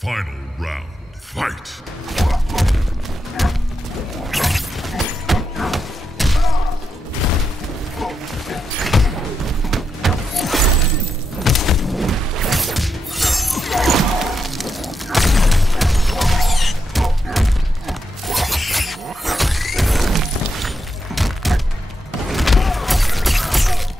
Final round. Fight!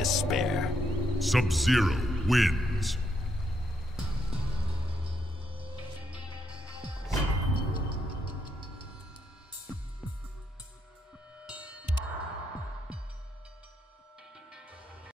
Despair. Sub-Zero wins.